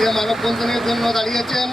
যে মানববন্ধনের জন্য দাঁড়িয়েছেন।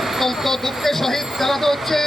অত্যন্ত দুঃখের সহিত জানাতে হচ্ছে।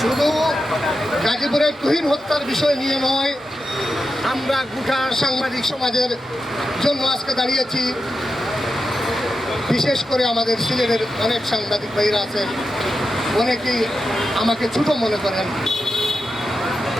শুধু গাজীপুরের তুহিন হত্যার বিষয় নিয়ে নয়, আমরা গোটা সাংবাদিক সমাজের জন্য আজকে দাঁড়িয়েছি। বিশেষ করে আমাদের সিলেটের অনেক সাংবাদিক ভাইরা আছেন। অনেকেই আমাকে ছোট মনে করেন।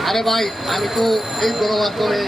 আরে ভাই, আমি তো এই গণমাধ্যমে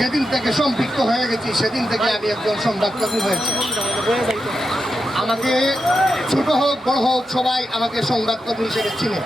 যেদিন থেকে সম্পৃক্ত হয়ে গেছি, সেদিন থেকে আমি একজন সংবাদকর্মী হয়েছি। আমাকে ছোট হোক, বড় হোক, সবাই আমাকে সংবাদকর্মী হিসেবে চিনে।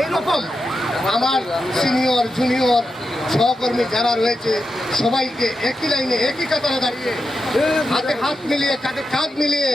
এইরকম আমার সিনিয়র, জুনিয়র, সহকর্মী যারা রয়েছে, সবাইকে একই লাইনে, একই কাতারে দাঁড়িয়ে হাতে হাত মিলিয়ে, কাঁধে কাঁধ মিলিয়ে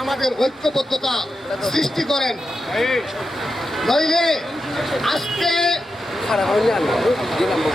আমাদের ঐক্যবদ্ধতা সৃষ্টি করেন। নইলে আজকে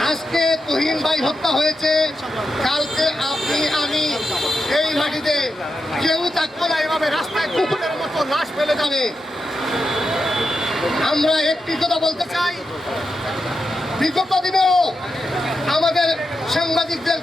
আজকে তুহিন ভাই হত্যা হয়েছে, কালকে আপনি, আমি এই মাটিতে কেউ থাকব না, এভাবে রাস্তায় কুকুরের মতো লাশ ফেলে যাবে। আমরা একটি কথা বলতে চাই বিগত দিনেও আমাদের সাংবাদিকদের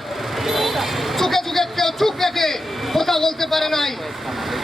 চোখে চোখে কেউ চোখ রেখে বলতে পারে নাই।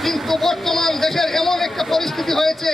কিন্তু বর্তমান দেশের এমন একটা পরিস্থিতি হয়েছে,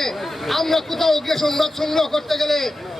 আমরা কোথাও গিয়ে সংবাদ সংগ্রহ করতে গেলে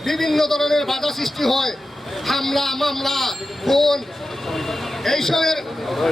বিভিন্ন ধরনের বাধা সৃষ্টি হয়। হামলা, মামলা ফোন এইসবের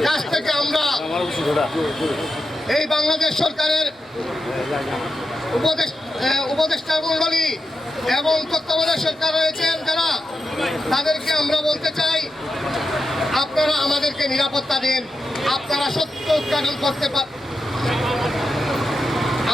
কাছ থেকে আমরা এই বাংলাদেশ সরকারের উপদেশ উপদেষ্টা মন্ডলী এবং তত্ত্বাবধায়ক সরকার রয়েছেন যারা। তাদেরকে আমরা বলতে চাই আপনারা আমাদেরকে নিরাপত্তা দিন। আপনারা সত্য উদ্ঘাটন করতে পার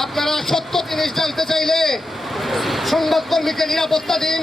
আপনারা সত্য জিনিস জানতে চাইলে সংবাদকর্মীকে নিরাপত্তা দিন।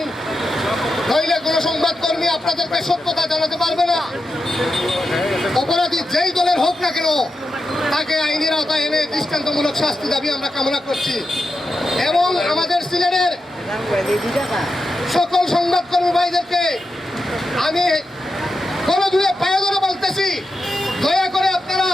নইলে কোনো সংবাদকর্মী আপনাদেরকে সত্যতা জানাতে পারবে না। অপরাধী যেই দলের হোক না কেন, তাকে আইনের আওতায় এনে দৃষ্টান্তমূলক শাস্তি দাবি আমরা কামনা করছি। এবং আমাদের সিলেটের সকল সংবাদকর্মী ভাইদেরকে আমি কোনো দূরে পায়ে ধরে বলতেছি, দয়া করে আপনারা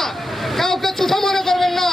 কাউকে চুঠো মনে করবেন না।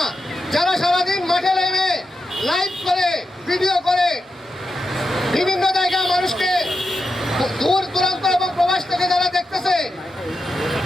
যারা সারাদিন মাঠে নেমে লাইভ করে ভিডিও করে, বিভিন্ন জায়গায় মানুষকে দূর, দূরান্ত এবং প্রবাস থেকে যারা দেখতেছে,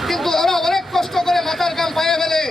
কিন্তু ওরা অনেক কষ্ট করে মাথার গাম পায়ে ফেলে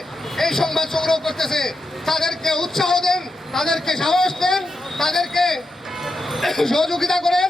এই সংবাদ সংগ্রহ করতেছে। তাদেরকে উৎসাহ দেন, তাদেরকে সাহস দেন, তাদেরকে সহযোগিতা করেন।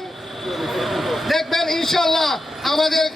দেখবেন ইনশাল্লাহ আমাদের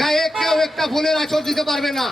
গায়ে কেউ একটা ভুলের আচর দিতে পারবে না।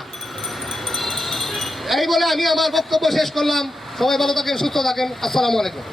এই বলে আমি আমার বক্তব্য শেষ করলাম। সবাই ভালো থাকেন, সুস্থ থাকেন। আসসালামু আলাইকুম।